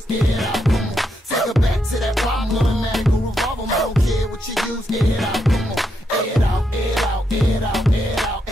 is get it out. Come on. Take her back to that problem. Automatic revolver. I don't care what you use. Get it out. Come on. Air it out. Air it out. Air it out. It out.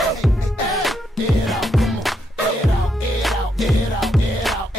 It out. Come on. It out. It out. It out. It out.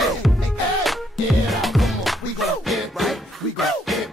It out. Come on. We gon' right. We gon' it.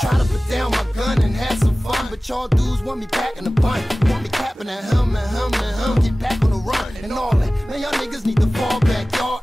Try to put down my gun and have some fun, but y'all dudes want me back in the bun. Want me capping at him and him and him. Get back on the run and all that. Man, y'all niggas need to fall back. Y'all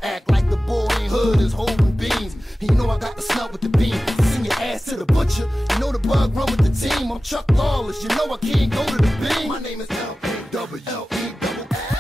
I got the smell with the beam. Send your ass to the butcher. You know the bug run with the team. I'm Chuck Lawless. You know I can't go to the beam. My name is L-A-W-E.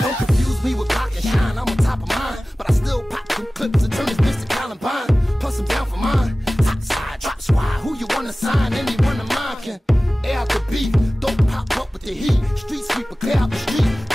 Don't confuse me with cock and shine. I'm on top of mine, but I still pop them clips and turn this bitch to Columbine. Plus I'm down for mine. Top side, drop squad. Who you wanna sign? Any one of mine can air out the beef. Don't pop up with the heat. Street sweeper, clear out the street.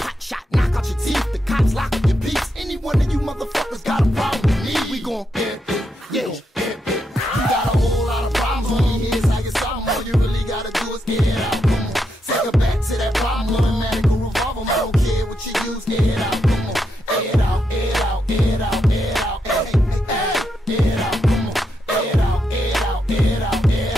To that problem.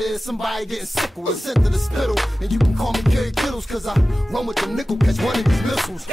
Is somebody getting sick with sent to the spittle. And you can call me Kerry Kittles, cause I run with the nickel, catch one of these missiles.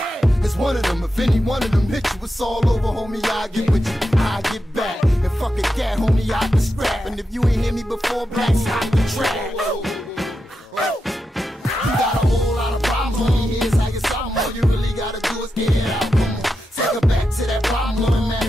It's one of them. If any one of them hit you, it's all over, homie. I get with you. I get back. And fuck a cat, homie, I can scrap. And if you ain't hear me before, black the track. You got a whole lot of problems on your head. I. All you really gotta do is get out. Come on. Take her back to that problem. Automatic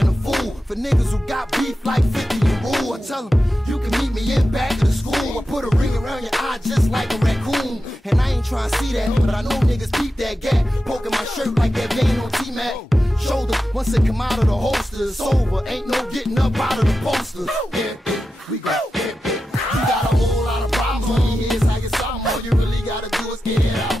them, you can meet me in back of the school. I put a ring around your eye just like a raccoon. And I ain't trying to see that, but I know niggas peep that gap. Poking my shirt like that vein on T-Mac. Shoulder, once it come out of the holster, it's over. Ain't no getting up out of the poster. Yeah, yeah, we got Yeah, yeah. You got a whole lot of problems your head. I get something. All you really gotta do is get it out.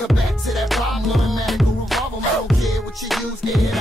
Come back to that problem. Automatic revolver. I don't care what you use. Get it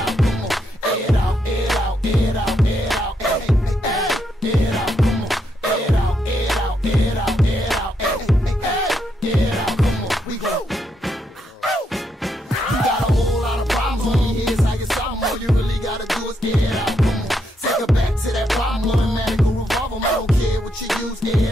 to that problem. Automatic revolver. I don't care what you use. It